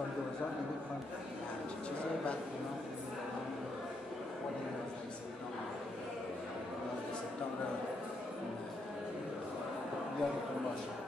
sonrosa ci sei battuto settembre diario Tommaso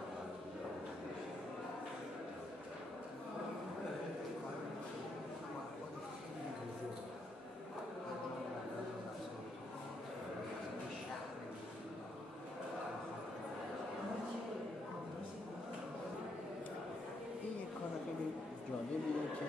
این جالبیه که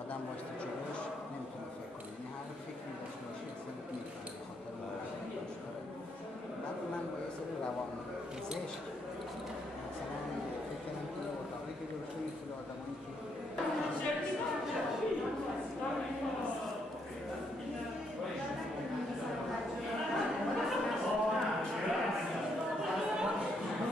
آدم باشته جلوش نمی‌تونه فکر کنه. یعنی هر فکری داشته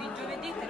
di giovedì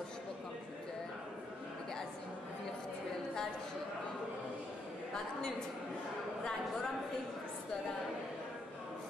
نقاشی با کامپیوتر. دیگه از این ویرچوال تر چی؟ بعد نمی‌تونم. رنگارم خیلی دوست دارم.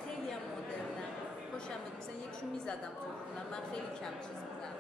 خیلی هم مدرنم. خوشم میاد. مثلا یکشون می‌زدم تو خونم. من خیلی کم چیز می‌زدم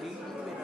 خیلی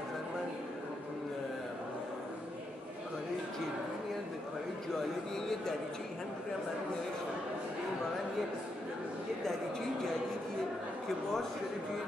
که شده توی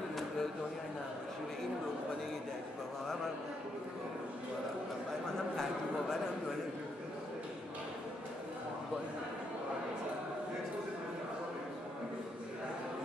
دنیای و این عنوان یه دریچه واقعا من برای من هم تعجب آور هم جالب با-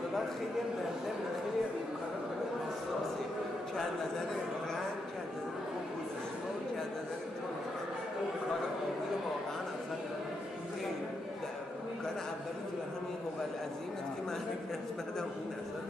و بعد خیلی هم لازم خیلی کارا کنه احساسی چه از نظر رنگ چه از نظر کمپوزیسیون چه از نظر اون کار آبی واقعا اصلا كان أبداً في الهم هو الأزيمة كما أنك أسمده من أسفل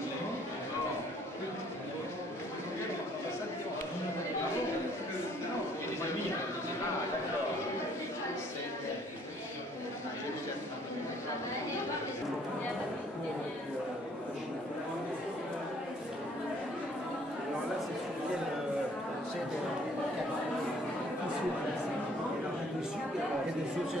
et déjà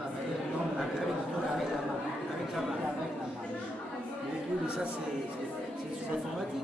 travaillé avec, la main. La. Avec la. Mais ça, c'est c'est- c'est sur l'informatique.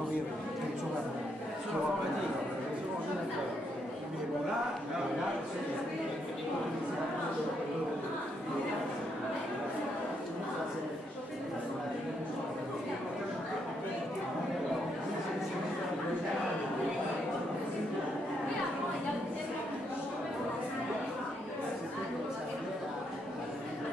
Sur l'informatique. Mais bon, là, là, Qu'est-ce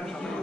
Gracias.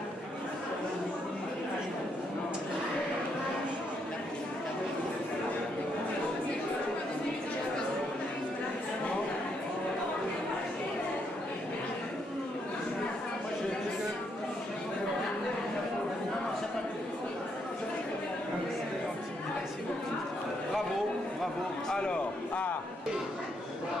bravo. Alors, A. Ah.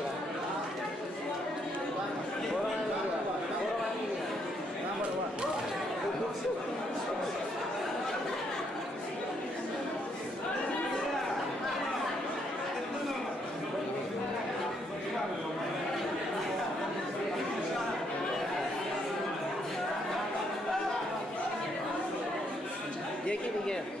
देखिए भैया